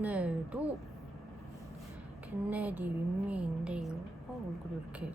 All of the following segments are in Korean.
오늘도 겟레디 윈미인데요. 아 얼굴이 이렇게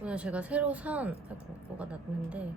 오늘 제가 새로 산 아이고 뭐가 났는데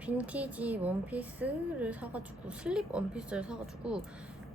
빈티지 원피스를 사가지고 슬립 원피스를 사가지고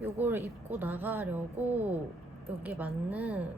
요거를 입고 나가려고 여기에 맞는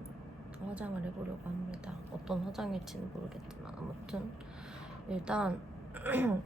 화장을 해보려고 합니다. 어떤 화장일지는 모르겠지만 아무튼 일단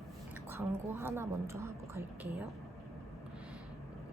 광고 하나 먼저 하고 갈게요.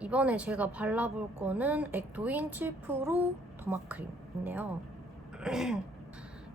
이번에 제가 발라볼 거는 액도인 7% 더마 크림인데요.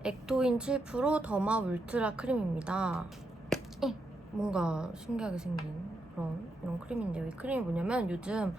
액도인 7% 더마 울트라 크림입니다. 이, 뭔가 신기하게 생긴 그런 이런 크림인데요. 이 크림이 뭐냐면 요즘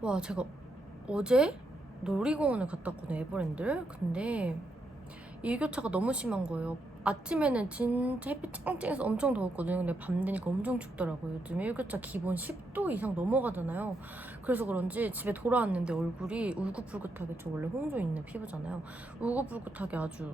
와 제가 어제 놀이공원을 갔다 왔거든요 에버랜드를 근데 일교차가 너무 심한 거예요 아침에는 진짜 햇빛 쨍쨍해서 엄청 더웠거든요. 근데 밤 되니까 엄청 춥더라고요. 요즘 일교차 기본 10도 이상 넘어가잖아요. 그래서 그런지 집에 돌아왔는데 얼굴이 울긋불긋하게 저 원래 홍조 있는 피부잖아요. 울긋불긋하게 아주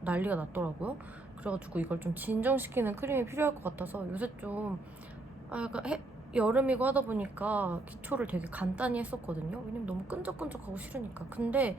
난리가 났더라고요. 그래가지고 이걸 좀 진정시키는 크림이 필요할 것 같아서 요새 좀 아, 약간 해, 여름이고 하다 보니까 기초를 되게 간단히 했었거든요. 왜냐면 너무 끈적끈적하고 싫으니까. 근데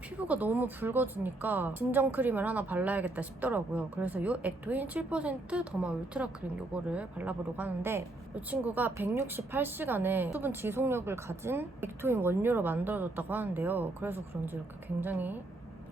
피부가 너무 붉어지니까 진정 크림을 하나 발라야겠다 싶더라고요. 그래서 이 액도인 7% 더마 울트라 크림 요거를 발라보려고 하는데 이 친구가 168시간의 수분 지속력을 가진 액토인 원료로 만들어졌다고 하는데요. 그래서 그런지 이렇게 굉장히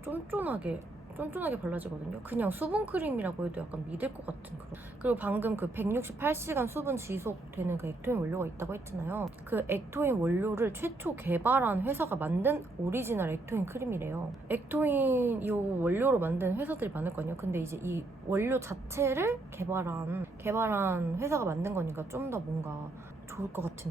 쫀쫀하게 쫀쫀하게 발라지거든요. 그냥 수분 크림이라고 해도 약간 믿을 것 같은 그런. 그리고 방금 그 168시간 수분 지속되는 그 액토인 원료가 있다고 했잖아요. 그 액토인 원료를 최초 개발한 회사가 만든 오리지널 액토인 크림이래요. 액토인 이 원료로 만든 회사들이 많을 거 아니에요. 근데 이제 이 원료 자체를 개발한 개발한 회사가 만든 거니까 좀 더 뭔가 좋을 것 같은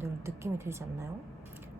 그런 느낌이 들지 않나요?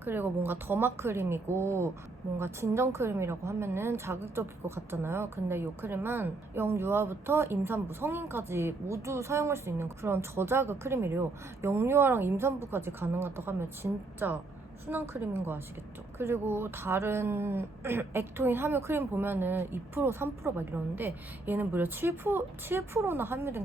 그리고 뭔가 더마 크림이고 뭔가 진정 크림이라고 하면은 자극적일 것 같잖아요. 근데 이 크림은 영유아부터 임산부, 성인까지 모두 사용할 수 있는 그런 저자극 크림이래요. 영유아랑 임산부까지 가능하다고 하면 진짜 순한 크림인 거 아시겠죠? 그리고 다른 액토인 함유 크림 보면은 2% 3%막 이러는데 얘는 무려 7%, 7%나 함유된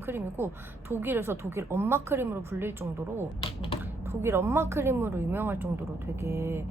크림이고 독일에서 독일 엄마 크림으로 불릴 정도로 독일 엄마 크림으로 유명할 정도로 되게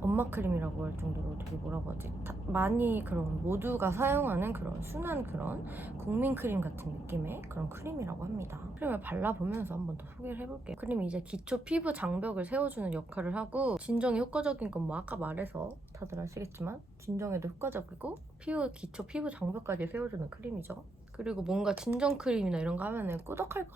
엄마 크림이라고 할 정도로 되게 뭐라고 하지? 다- 많이 그런 모두가 사용하는 그런 순한 그런 국민 크림 같은 느낌의 그런 크림이라고 합니다. 크림을 발라보면서 한번 더 소개를 해볼게요. 크림이 이제 기초 피부 장벽을 세워주는 역할을 하고 진정에 효과적인 건 뭐 아까 말해서 다들 아시겠지만 진정에도 효과적이고 피부 기초 피부 장벽까지 세워주는 크림이죠. 그리고 뭔가 진정 크림이나 이런 거 하면은 꾸덕할 것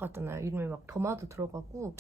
같잖아요. 이름에 막 더마도 들어가고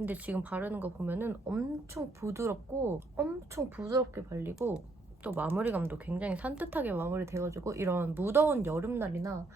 근데 지금 바르는 거 보면은 엄청 부드럽고 엄청 부드럽게 발리고 또 마무리감도 굉장히 산뜻하게 마무리돼가지고 이런 무더운 여름날이나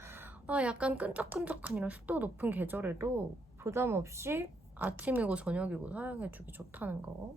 아 약간 끈적끈적한 이런 습도 높은 계절에도 부담 없이 아침이고 저녁이고 사용해주기 좋다는 거.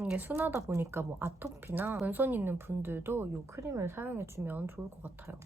이게 순하다 보니까 뭐 아토피나 건선 있는 분들도 이 크림을 사용해주면 좋을 것 같아요.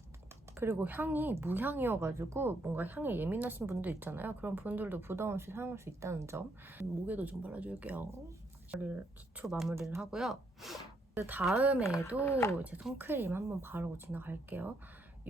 그리고 향이 무향이어가지고 뭔가 향에 예민하신 분들 있잖아요. 그런 분들도 부담 없이 사용할 수 있다는 점. 목에도 좀 발라줄게요. 기초 마무리를 하고요. 그 다음에도 이제 선크림 한번 바르고 지나갈게요.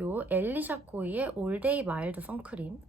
요 엘리샤 코이의 올데이 마일드 선크림.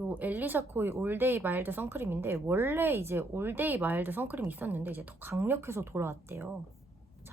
요 엘리샤 코이 올데이 마일드 선크림인데 원래 이제 올데이 마일드 선크림이 있었는데 이제 더 강력해서 돌아왔대요.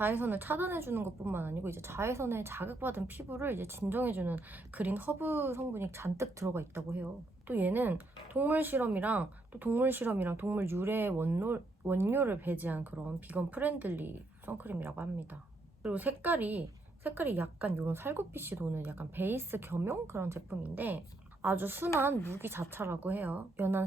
자외선을 차단해주는 것뿐만 아니고 이제 자외선에 자극받은 피부를 이제 진정해주는 그린 허브 성분이 잔뜩 들어가 있다고 해요. 또 얘는 동물 실험이랑 또 동물 실험이랑 동물 유래 원료, 원료를 배제한 그런 비건 프렌들리 선크림이라고 합니다. 그리고 색깔이 색깔이 약간 이런 살구빛이 도는 약간 베이스 겸용 그런 제품인데 아주 순한 무기 자차라고 해요. 연한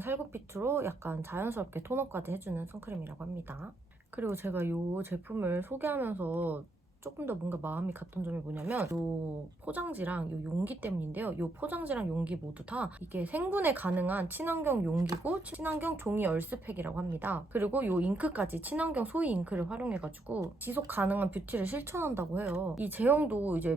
살구빛으로 약간 자연스럽게 톤업까지 해주는 선크림이라고 합니다. 그리고 제가 이 제품을 소개하면서 조금 더 뭔가 마음이 갔던 점이 뭐냐면 이 포장지랑 이 용기 때문인데요. 이 포장지랑 용기 모두 다 이게 생분해 가능한 친환경 용기고 친환경 종이 얼스팩이라고 합니다. 그리고 이 잉크까지 친환경 소이 잉크를 활용해가지고 지속 가능한 뷰티를 실천한다고 해요. 이 제형도 이제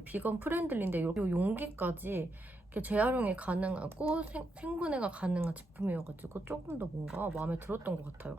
비건 프렌들리인데 이 용기까지 이렇게 재활용이 가능하고 생, 생분해가 가능한 제품이어가지고 조금 더 뭔가 마음에 들었던 것 같아요.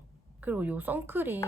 그리고 이 선크림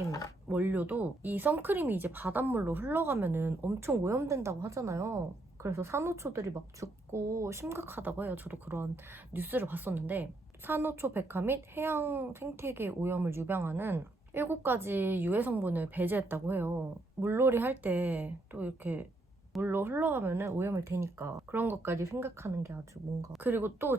원료도 이 선크림이 이제 바닷물로 흘러가면은 엄청 오염된다고 하잖아요. 그래서 산호초들이 막 죽고 심각하다고 해요. 저도 그런 뉴스를 봤었는데 산호초 백화 및 해양 생태계 오염을 유방하는 7가지 유해 성분을 배제했다고 해요. 물놀이 할 때 또 이렇게 물로 흘러가면은 오염을 되니까 그런 것까지 생각하는 게 아주 뭔가. 그리고 또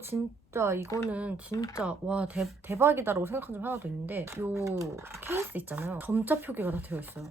진짜 이거는 진짜 와 대, 대박이다라고 생각한 점 하나 더 있는데 요 케이스 있잖아요. 점자 표기가 다 되어 있어요.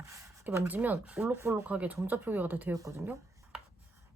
이렇게 만지면 올록볼록하게 점자 표기가 다 되어 있거든요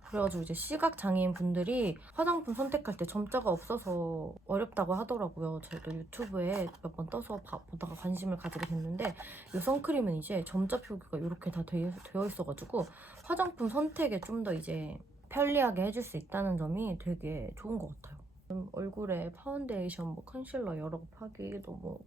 그래가지고 이제 시각 장애인 분들이 화장품 선택할 때 점자가 없어서 어렵다고 하더라고요. 저도 유튜브에 몇 번 떠서 봐- 보다가 관심을 가지게 됐는데 이 선크림은 이제 점자 표기가 이렇게 다 되어, 되어 있어가지고 화장품 선택에 좀 더 이제 편리하게 해줄 수 있다는 점이 되게 좋은 것 같아요. 음, 얼굴에 파운데이션, 뭐 컨실러 여러 거 파기 너무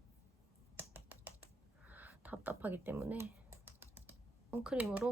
답답하기 때문에 선크림으로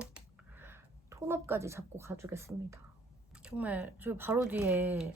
톤업까지 잡고 가주겠습니다. 정말 저기 바로 뒤에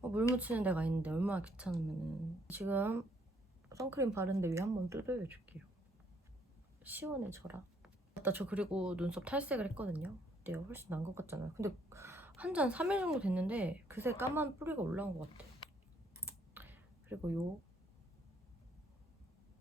어, 물 묻히는 데가 있는데 얼마나 귀찮으면은 지금 선크림 바른 데 위에 한번 뜯어줘 줄게요. 시원해져라. 맞다 저 그리고 눈썹 탈색을 했거든요. 어때요? 훨씬 나은 것 같잖아요. 근데 한 잔 3일 정도 됐는데 그새 까만 뿌리가 올라온 것 같아. 그리고 요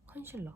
컨실러.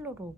컨실러로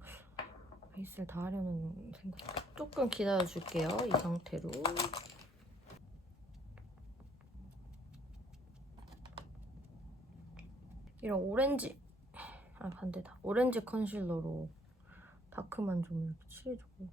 베이스를 다 하려는 생각. 조금 기다려 줄게요. 이 상태로. 이런 오렌지 아 반대다. 오렌지 컨실러로 다크만 좀 이렇게 칠해주고.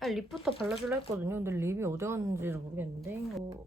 아, 립부터 발라줄라 했거든요. 근데 립이 어디 갔는지를 모르겠는데.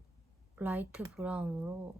라이트 브라운으로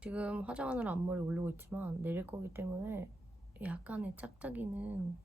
지금 화장하느라 앞머리 올리고 있지만 내릴 거기 때문에 약간의 짝짝이는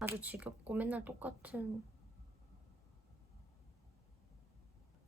아주 지겹고 맨날 똑같은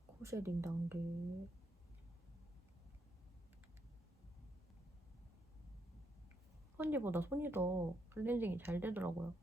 코 쉐딩 단계. 언니보다 손이 더 블렌딩이 잘 되더라고요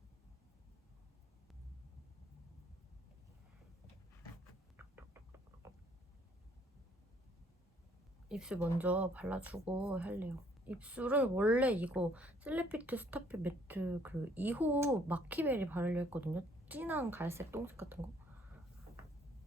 입술 먼저 발라주고 할래요. 입술은 원래 이거 슬래피트 스타필 매트 그 2호 마키베리 바르려 했거든요. 진한 갈색 똥색 같은 거.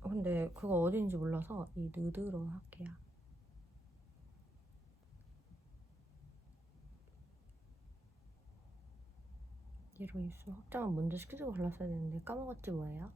근데 그거 어디인지 몰라서 이 느드로 할게요. 얘로 입술 확장을 먼저 시켜주고 발랐어야 되는데 까먹었지 뭐예요?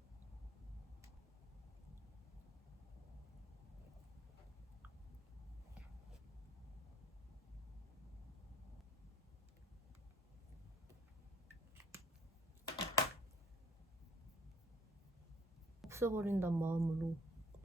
없애버린단 마음으로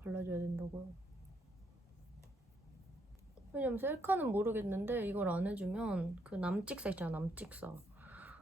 발라줘야 된다고요. 왜냐면 셀카는 모르겠는데 이걸 안 해주면 그 남찍사 있잖아 남찍사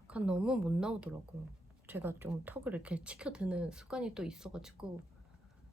그건 너무 못 나오더라고요. 제가 좀 턱을 이렇게 치켜드는 습관이 또 있어가지고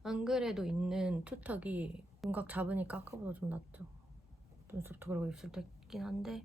안 그래도 있는 투턱이 윤곽 잡으니까 아까보다 좀 낫죠. 눈썹도 그리고 입술도 있긴 한데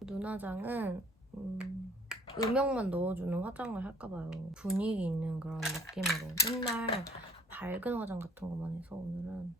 눈화장은 음, 음영만 넣어주는 화장을 할까봐요. 분위기 있는 그런 느낌으로 맨날 밝은 화장 같은 것만 해서 오늘은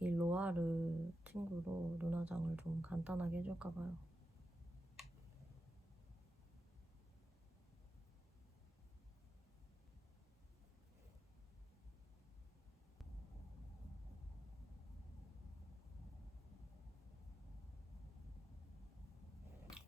이 로아르 친구로 눈화장을 좀 간단하게 해줄까봐요.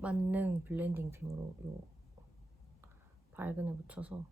만능 블렌딩 템으로 요 밝은 애 묻혀서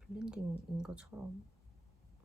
블렌딩인 것처럼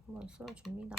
한번 쓸어줍니다.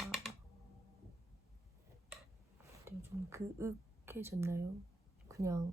어때요? 좀 그윽해졌나요? 그냥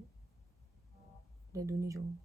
내 눈이 좀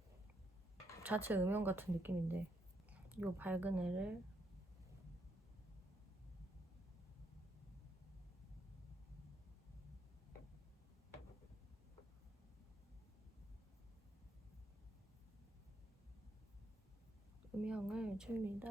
자체 음영 같은 느낌인데 요 밝은 애를 줍니다.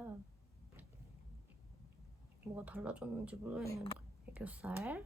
뭐가 달라졌는지 모르겠는데 애교살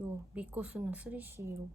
요 믿고 쓰는 3C로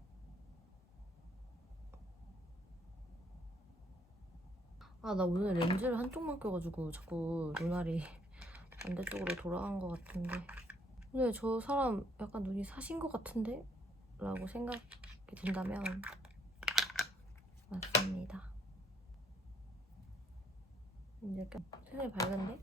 아 나 오늘 렌즈를 한쪽만 껴가지고 자꾸 눈알이 반대쪽으로 돌아간 것 같은데 근데 저 사람 약간 눈이 사신 것 같은데? 라고 생각이 든다면 맞습니다. 이제 껴- 세상이 밝은데?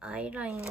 아이라인.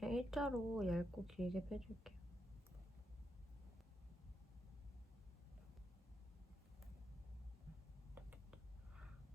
그냥 일자로 얇고 길게 빼줄게요.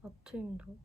앞트임도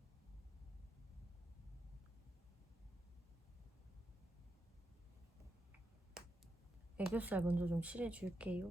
애교살 먼저 좀 칠해줄게요.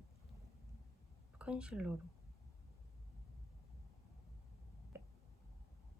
컨실러로.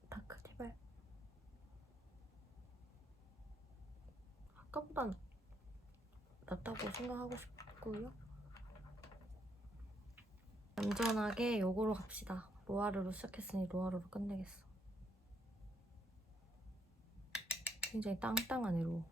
다크 제발. 아까보단 낫다고 생각하고 싶고요. 얌전하게 요거로 갑시다. 로아르로 시작했으니 로아르로 끝내겠어. 굉장히 땅땅하네 로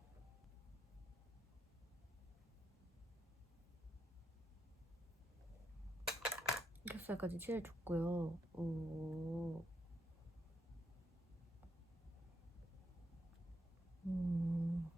살까지 칠해줬고요 오. 음.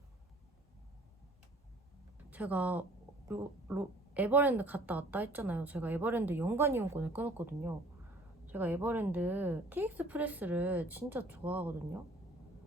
제가 로, 로, 에버랜드 갔다 왔다 했잖아요. 제가 에버랜드 연간 이용권을 끊었거든요. 제가 에버랜드 TX프레스를 진짜 좋아하거든요.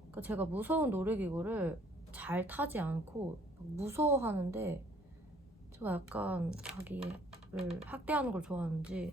그러니까 제가 무서운 놀이기구를 잘 타지 않고 무서워하는데 제가 약간 자기를 학대하는 걸 좋아하는지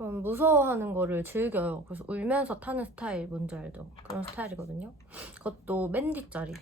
그럼 무서워하는 거를 즐겨요. 그래서 울면서 타는 스타일 뭔지 알죠? 그런 스타일이거든요. 그것도 맨 뒷자리.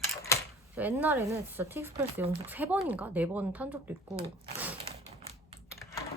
옛날에는 진짜 티익스프레스 연속 3번인가? 4번 탄 적도 있고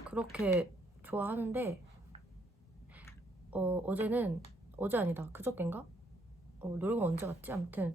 그렇게 좋아하는데 어, 어제는 어제 아니다 그저께인가? 어, 놀이공 언제 갔지? 아무튼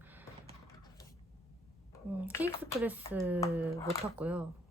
음, 티익스프레스 못 탔고요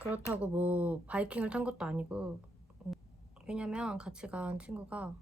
그렇다고 뭐 바이킹을 탄 것도 아니고 음, 왜냐면 같이 간 친구가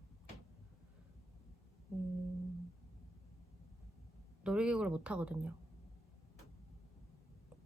음, 놀이기구를 못 타거든요.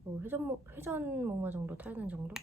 뭐 회전목 회전목마 정도 타는 정도?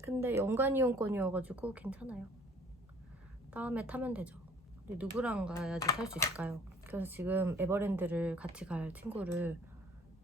근데 연간 이용권이어가지고 괜찮아요. 다음에 타면 되죠. 근데 누구랑 가야지 탈 수 있을까요? 그래서 지금 에버랜드를 같이 갈 친구를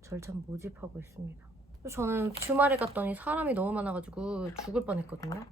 절찬 모집하고 있습니다. 저는 주말에 갔더니 사람이 너무 많아가지고 죽을 뻔했거든요.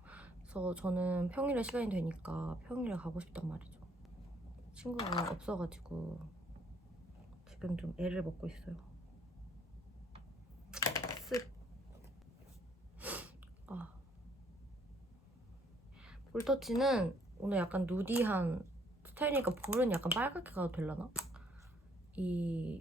그래서 저는 평일에 시간이 되니까 평일에 가고 싶단 말이죠. 친구가 없어가지고 지금 좀 애를 먹고 있어요. 쓱. 아. 볼터치는 오늘 약간 누디한 스타일이니까 볼은 약간 빨갛게 가도 되려나? 이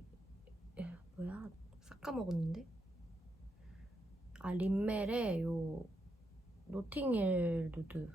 에, 뭐야 싹 까먹었는데? 아 린멜의 요 노팅힐 누드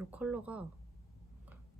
요 컬러가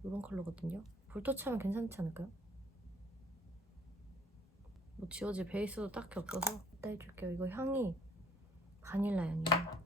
요런 컬러거든요. 볼터치 하면 괜찮지 않을까요? 뭐 지워질 베이스도 딱히 없어서 이따 해줄게요. 이거 향이 바닐라 향이에요.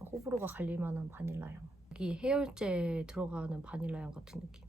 호불호가 갈릴 만한 바닐라 향. 여기 해열제 들어가는 바닐라 향 같은 느낌.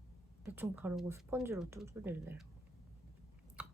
대충 바르고 스펀지로 두드릴래요.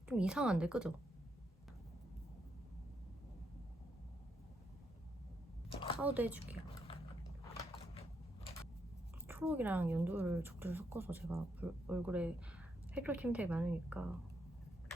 좀 이상한데, 그죠? 파우더 해줄게요. 초록이랑 연두를 적절히 섞어서 제가 불- 얼굴에 획혈 침색이 많으니까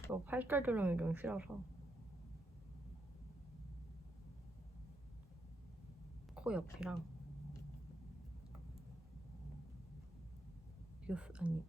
또 팔자주름이 좀 싫어서 코 옆이랑 요 아니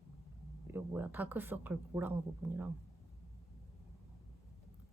요 뭐야 다크서클 보랑 부분이랑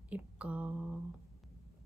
입가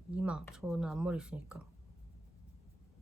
이마 저는 앞머리 있으니까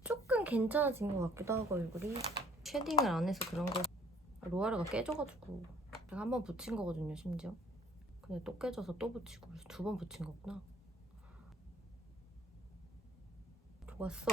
조금 괜찮아진 것 같기도 하고 얼굴이. 쉐딩을 안 해서 그런 거. 로아르가 깨져가지고. 제가 한 번 붙인 거거든요 심지어. 근데 또 깨져서 또 붙이고 두 번 붙인 거구나. 좋았어.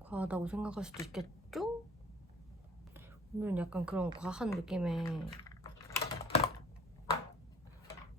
과하다고 생각할 수도 있겠죠? 오늘은 약간 그런 과한 느낌의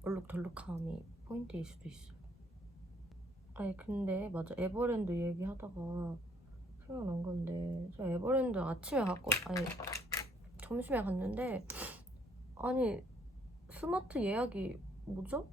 얼룩덜룩함이 포인트일 수도 있어. 아니 근데 맞아 에버랜드 얘기하다가 생각난 건데 저 에버랜드 아침에 갔거 아니 점심에 갔는데 아니 스마트 예약이 뭐죠?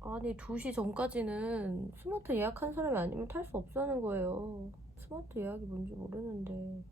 아니 2시 전까지는 스마트 예약한 사람이 아니면 탈 수 없다는 거예요. 스마트 예약이 뭔지 모르는데.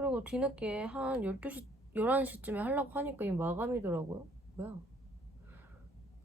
그리고 뒤늦게 한 12시, 11시쯤에 하려고 하니까 이 마감이더라고요. 뭐야?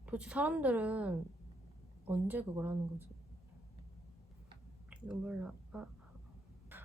도대체 사람들은 언제 그걸 하는 거지? 눈물 나. 아.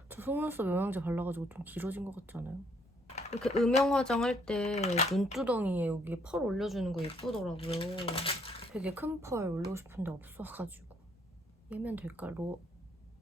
저 속눈썹 영양제 발라가지고 좀 길어진 것 같지 않아요? 이렇게 음영 화장할 때 눈두덩이에 여기 펄 올려주는 거 예쁘더라고요. 되게 큰 펄 올리고 싶은데 없어가지고. 얘면 될까? 로,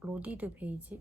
로디드 베이지?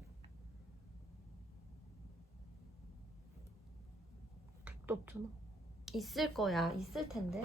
택도 없잖아. 있을 거야. 있을 텐데.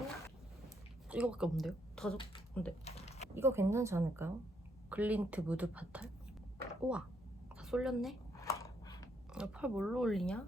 이거밖에 없는데요? 다 적, 근데. 이거 괜찮지 않을까요? 글린트 무드 파탈? 우와. 다 쏠렸네? 아, 펄 뭘로 올리냐?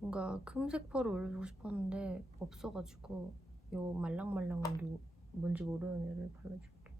뭔가 금색 펄을 올리고 싶었는데 없어가지고 요 말랑말랑한 누, 뭔지 모르는 애를 발라줄게.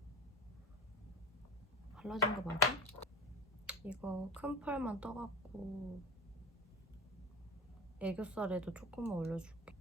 발라진 거 맞아? 이거 큰 펄만 떠갖고 애교살에도 조금만 올려줄게.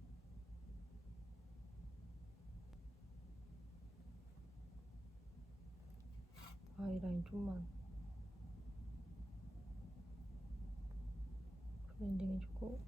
아이라인 좀만. 블렌딩 해주고.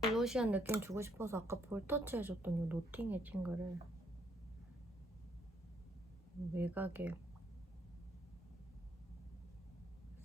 글로시한 느낌 주고 싶어서 아까 볼터치 해줬던 이 노팅 해진 거를 외곽에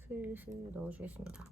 슬슬 넣어주겠습니다.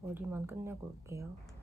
머리만 끝내고 올게요.